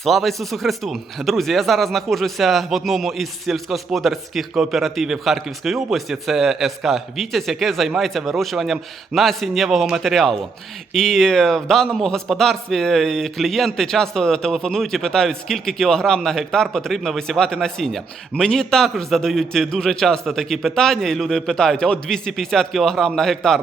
Слава Ісусу Христу! Друзі, я зараз знаходжуся в одному із сільськогосподарських кооперативів Харківської області. Це СК Вітязь, яке займається вирощуванням насіннєвого матеріалу. І в даному господарстві клієнти часто телефонують і питають, скільки кілограм на гектар потрібно висівати насіння. Мені також задають дуже часто такі питання, і люди питають: а от 250 кілограм на гектар,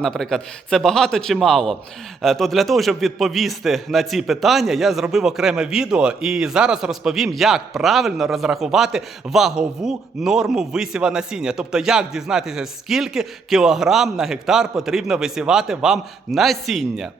наприклад, це багато чи мало? Е, То для того, щоб відповісти на ці питання, я зробив окреме відео і зараз розповім, як правильно розрахувати вагову норму висіва насіння. Тобто, як дізнатися, скільки кілограм на гектар потрібно висівати вам насіння.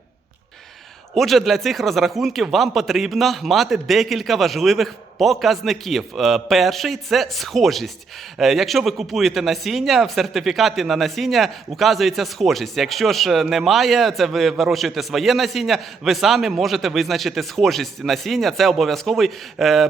Отже, для цих розрахунків вам потрібно мати декілька важливих показників. Е, Перший це схожість. Е, Якщо ви купуєте насіння, в сертифікаті на насіння указується схожість. Якщо ж е, немає, це ви вирощуєте своє насіння, ви самі можете визначити схожість насіння. Це обов'язковий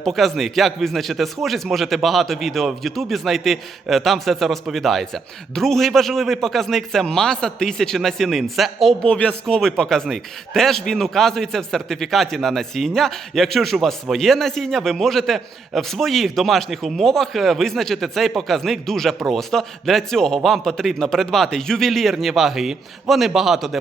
показник. Як визначити схожість, можете багато відео в Ютубі знайти, там все це розповідається. Другий важливий показник це маса тисячі насінин. Це обов'язковий показник. Теж він указується в сертифікаті на насіння. Якщо ж у вас своє насіння, ви можете е, в своїх домашніх умовах е, визначити цей показник дуже просто. Для цього вам потрібно придбати ювелірні ваги. Вони багато де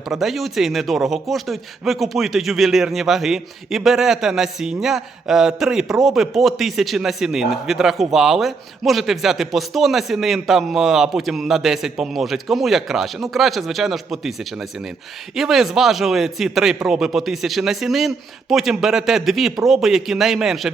продаються і недорого коштують. Ви купуєте ювелірні ваги і берете насіння, е, три проби по тисячі насінин. Відрахували. Можете взяти по 100 насінин, там, а потім на 10 помножить. Кому як краще. Ну, краще, звичайно ж, по тисячі насінин. І ви зважили ці три проби по тисячі насінин. Потім берете дві проби, які найменше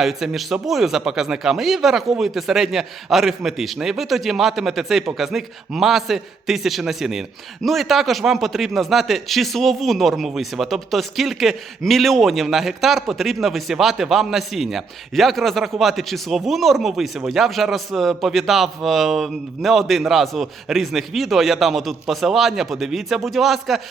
відрізняються між собою за показниками, і вираховуєте середнє арифметичне. І ви тоді матимете цей показник маси тисячі насінин. Ну і також вам потрібно знати числову норму висіва, тобто скільки мільйонів на гектар потрібно висівати вам насіння. Як розрахувати числову норму висіву, я вже розповідав е, не один раз у різних відео. Я дам тут посилання, подивіться, будь ласка.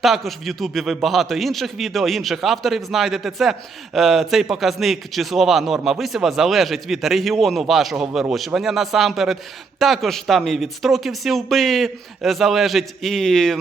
Також в Ютубі ви багато інших відео, інших авторів знайдете. Це е, цей показник, числова норма висіва залежить від регіону вашого вирощування насамперед. Також там і від строків сівби е, залежить і.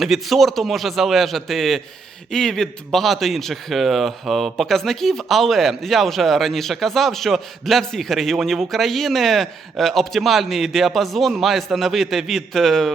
Від сорту може залежати, і від багато інших е, е, показників. Але я вже раніше казав, що для всіх регіонів України е, оптимальний діапазон має становити від е,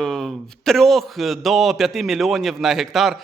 3 до 5 мільйонів на гектар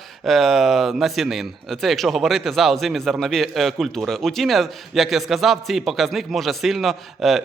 насінин. Це якщо говорити за озимі зернові культури. Утім, як я сказав, цей показник може сильно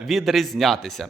відрізнятися.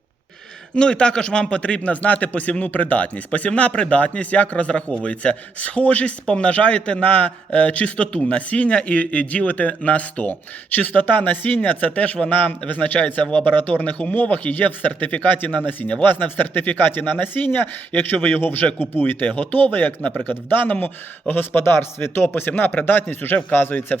Ну і також вам потрібно знати посівну придатність. Посівна придатність як розраховується? Схожість помножаєте на е, чистоту насіння і, і ділите на 100. Чистота насіння це теж вона визначається в лабораторних умовах і є в сертифікаті на насіння. Власне, в сертифікаті на насіння, якщо ви його вже купуєте готове, як, наприклад, в даному господарстві, то посівна придатність вже вказується в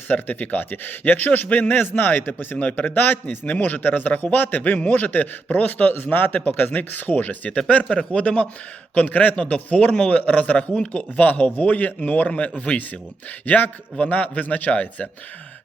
сертифікаті. Якщо ж ви не знаєте посівної придатність, не можете розрахувати, ви можете просто знати показник схожості. Тепер переходимо конкретно до формули розрахунку вагової норми висіву. Як вона визначається?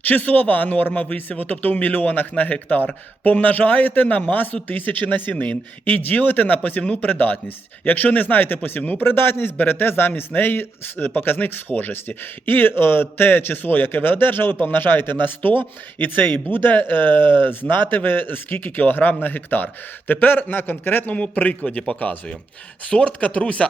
Числова норма висіву, тобто у мільйонах на гектар, помножаєте на масу тисячі насінин і ділите на посівну придатність. Якщо не знаєте посівну придатність, берете замість неї показник схожості. І е, те число, яке ви одержали, помножаєте на 100, і це і буде е, знати ви, скільки кілограм на гектар. Тепер на конкретному прикладі показую. Сорт катруся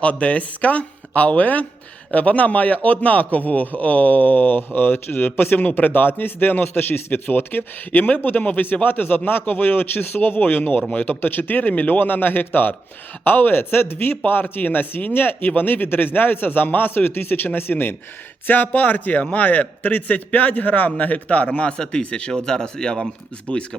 одеська, але е, вона має однакову о, о, посівну придатність 96%, і ми будемо висівати з однаковою числовою нормою, тобто 4 мільйона на гектар. Але це дві партії насіння, і вони відрізняються за масою тисячі насінин. Ця партія має 35 грам на гектар, маса тисячі. От зараз я вам зблизька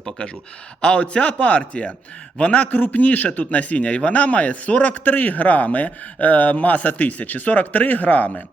покажу. А оця партія, вона крупніше тут насіння, і вона має 43 грами е, маса тисячі. 43 грами.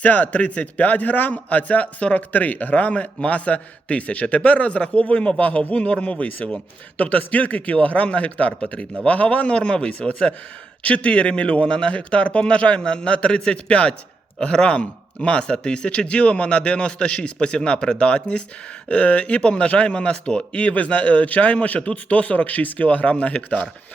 Ця 35 грам, а ця 43 грами маса тисяча. Тепер розраховуємо вагову норму висіву. Тобто, скільки кілограм на гектар потрібно. Вагова норма висіву це 4 мільйона на гектар. Помножаємо на, на 35 грам маса тисячі, ділимо на 96 посівна придатність е, і помножаємо на 100. І визначаємо, що тут 146 кг на гектар.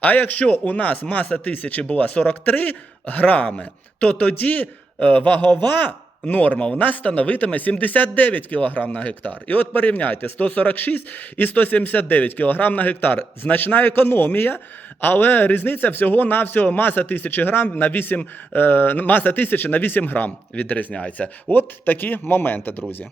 А якщо у нас маса тисячі була 43 грами, то тоді вагова норма у нас становитиме 79 кг на гектар. І от порівняйте 146 і 179 кг на гектар. Значна економія, але різниця всього-навсього маса тисячі грам на 8, е, маса тисячі на 8 грам відрізняється. От такі моменти, друзі.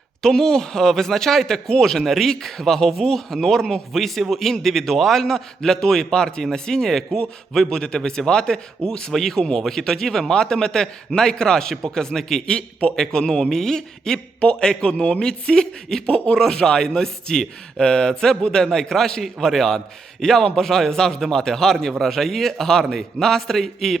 Тому е, визначайте кожен рік вагову норму висіву індивідуально для тої партії насіння, яку ви будете висівати у своїх умовах. І тоді ви матимете найкращі показники і по економії, і по економіці, і по урожайності. Е, Це буде найкращий варіант. Я вам бажаю завжди мати гарні врожаї, гарний настрій, і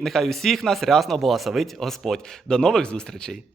нехай усіх нас рясно благословить Господь. До нових зустрічей!